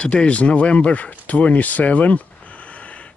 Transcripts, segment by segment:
Today is November 27.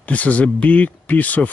This is a big piece of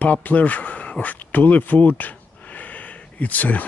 poplar or tulip wood. It's a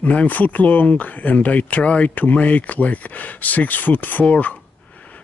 nine foot long, and I try to make like six foot four,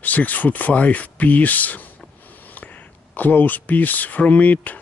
six foot five piece, close piece from it,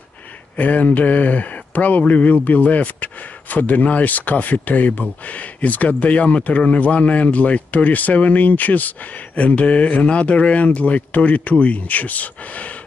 and uh, probably will be left for the nice coffee table. It's got diameter on one end like 37 inches and uh, another end like 32 inches.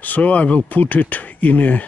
So I will put it in a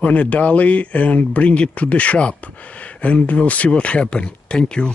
on a dolly and bring it to the shop and we'll see what happens. Thank you.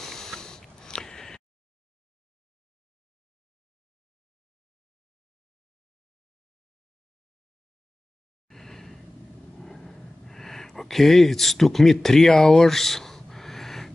Okay, it took me three hours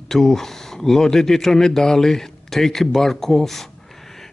to load it on a dolly, take a bark off,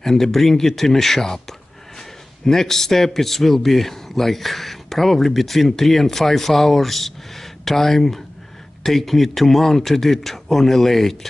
and bring it in a shop. Next step, it will be like probably between three and five hours time take me to mount it on a lathe.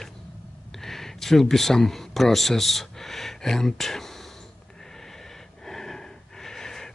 It will be some process and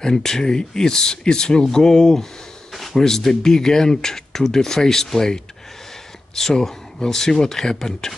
and uh, it's it will go with the big end to the faceplate. So we'll see what happened.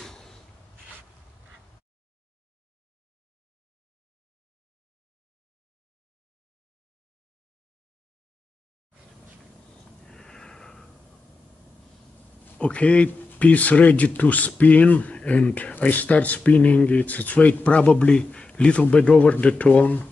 Okay, piece ready to spin and I start spinning it. It's weight probably a little bit over the tone.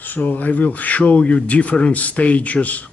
So I will show you different stages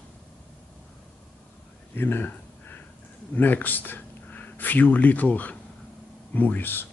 in a next few little movies.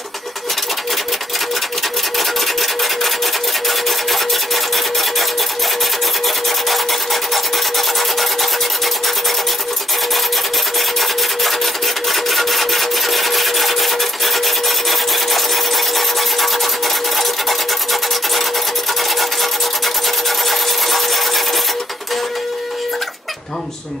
Thompson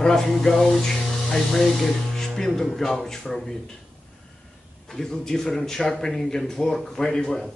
roughing gouge. I make a spindle gouge from it. Little different sharpening and work very well.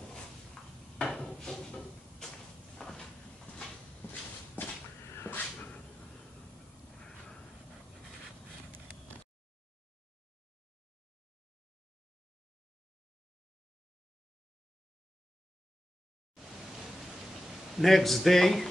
Next day,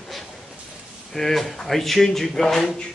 uh, I change a gouge,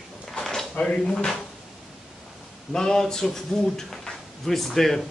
I remove lots of wood with the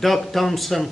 Doug Thompson.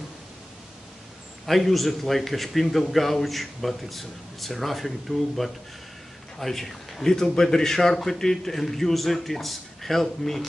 I use it like a spindle gouge, but it's a, it's a roughing tool, but I little bit resharpen it and use it. It's helped me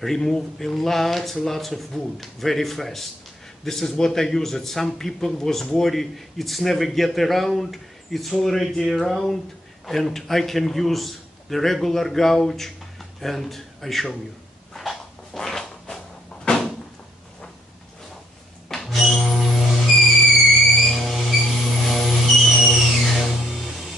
remove lots lots of wood very fast. This is what I use it. Some people was worried it's never get around. It's already around and I can use the regular gouge and I show you.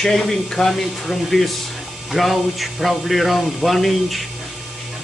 Shaving coming from this gouge, probably around one inch,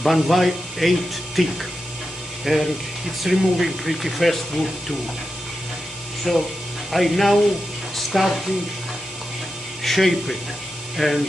one by eight thick. And it's removing pretty fast wood too. So I now starting shape it. And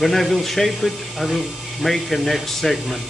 when I will shape it, I will make a next segment.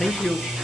Thank you.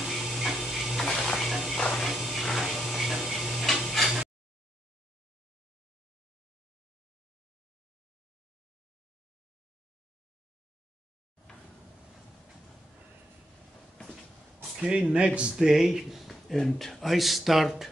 Okay, next day, and I start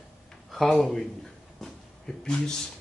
hollowing a piece.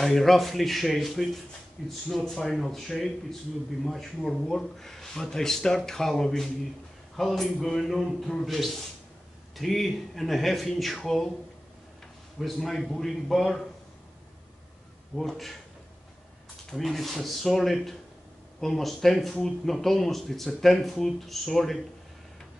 I roughly shape it. It's not final shape, it will be much more work, but I start hollowing it. Hollowing going on through the three and a half inch hole with my boring bar. What, I mean, it's a solid, almost 10 foot, not almost, it's a 10 foot solid,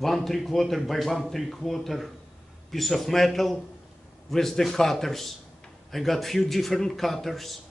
one three quarter by one three quarter piece of metal with the cutters. I got few different cutters,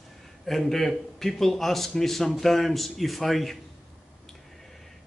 and uh, people ask me sometimes if I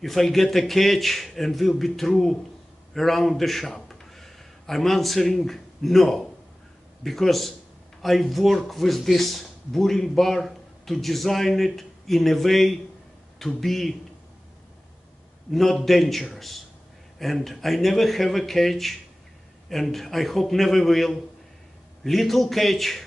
if I get a catch and will be through around the shop. I'm answering no, because I work with this boring bar to design it in a way to be not dangerous. And I never have a catch, and I hope never will. Little catch,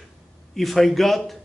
if I got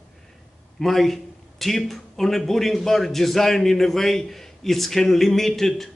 my tip on a boring bar designed in a way it can limit it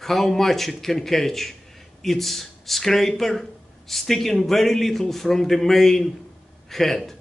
how much it can catch. It's scraper sticking very little from the main head.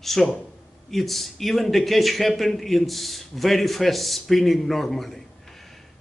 So it's even the catch happened, it's very fast spinning normally.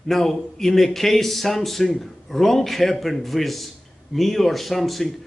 Now, in a case something wrong happened with me or something,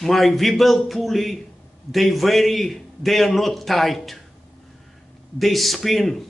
my V-belt pulley, they very, they are not tight. They spin.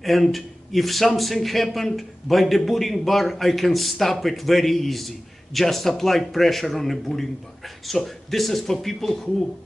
And if something happened by the boring bar, I can stop it very easy. Just apply pressure on the boring bar. So this is for people who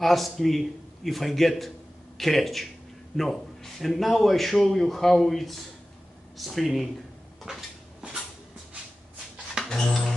ask me if I get catch. No. And now I show you how it's spinning. Uh,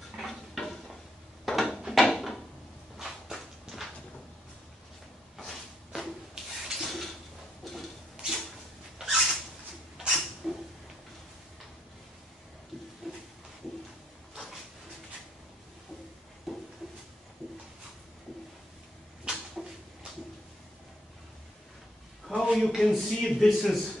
You can see this is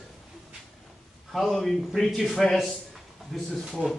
hollowing pretty fast. This is for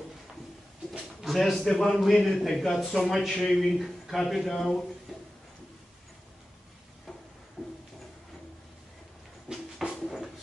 less than one minute. I got so much shaving, cut it out.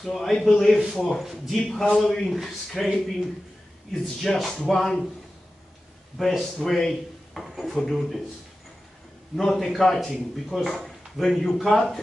So I believe for deep hollowing, scraping, it's just one best way for do this. Not a cutting, because when you cut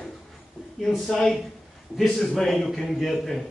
inside, this is where you can get a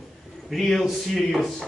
real serious,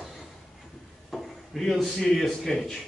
real serious catch.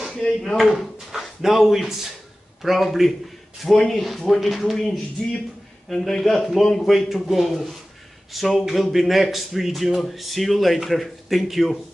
Okay, now, now it's probably 20, 22 inch deep and I got long way to go. So will be next video. See you later. Thank you.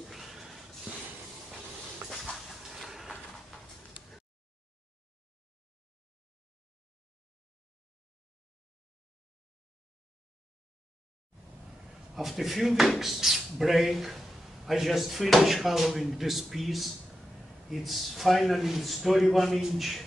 After a few weeks break, I just finished hollowing this piece. It's finally it's 31 inch,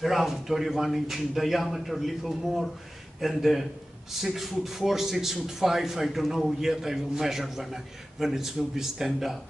around 31 inch in diameter, little more, and uh, six foot four, six foot five. I don't know yet. I will measure when I, when it will be stand up.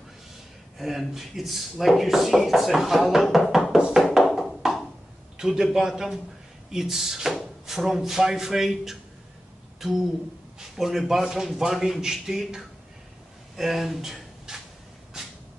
And it's like you see, it's a hollow to the bottom. It's from five eight to on the bottom one inch thick and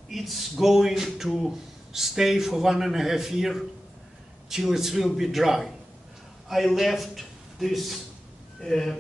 it's going to stay for one and a half year till it will be dry. I left this uh,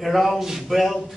a round belt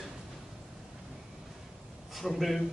from the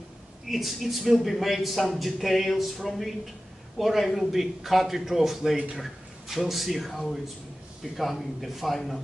it's, it will be made some details from it, or I will be cut it off later. We'll see how it's becoming the final,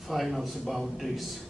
finals about this.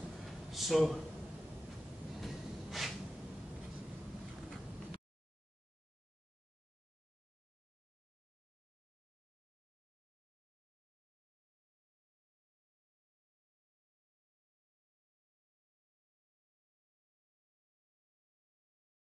So